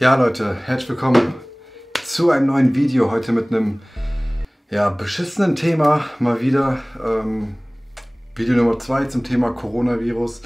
Ja Leute, herzlich willkommen zu einem neuen Video. Heute mit einem ja, beschissenen Thema mal wieder. Ähm, Video Nummer 2 zum Thema Coronavirus.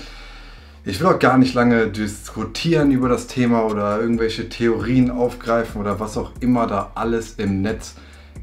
Ich will auch gar nicht lange diskutieren über das Thema oder irgendwelche Theorien aufgreifen oder was auch immer da alles im Netz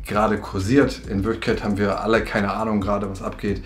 gerade kursiert. In Wirklichkeit haben wir alle keine Ahnung gerade, was abgeht.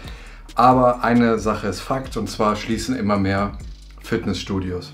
Aber eine Sache ist Fakt und zwar schließen immer mehr Fitnessstudios.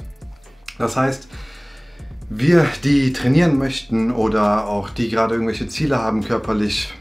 Das heißt, wir, die trainieren möchten oder auch die gerade irgendwelche Ziele haben körperlich,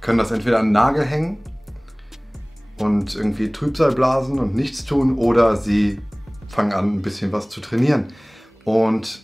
können das entweder an den Nagel hängen und irgendwie Trübsal blasen und nichts tun oder sie fangen an ein bisschen was zu trainieren. Und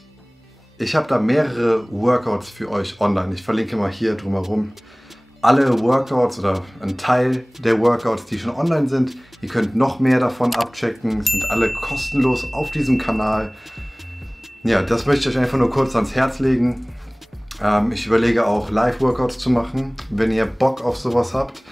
ich habe da mehrere Workouts für euch online. Ich verlinke mal hier drumherum alle Workouts oder ein Teil der Workouts, die schon online sind. Ihr könnt noch mehr davon abchecken. Sind alle kostenlos auf diesem Kanal. Ja, das möchte ich euch einfach nur kurz ans Herz legen. Ähm, ich überlege auch Live-Workouts zu machen. Wenn ihr Bock auf sowas habt,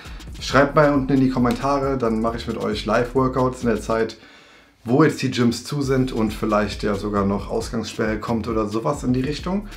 schreibt mal unten in die Kommentare, dann mache ich mit euch Live-Workouts in der Zeit, wo jetzt die Gyms zu sind und vielleicht ja sogar noch Ausgangssperre kommt oder sowas in die Richtung.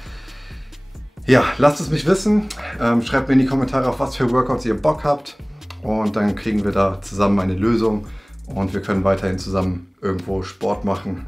Ja, lasst es mich wissen. Ähm, schreibt mir in die Kommentare, auf was für Workouts ihr Bock habt. Und dann kriegen wir da zusammen eine Lösung und wir können weiterhin zusammen irgendwo Sport machen.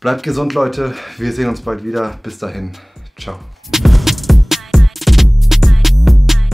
Bleibt gesund, Leute. Wir sehen uns bald wieder. Bis dahin. Ciao.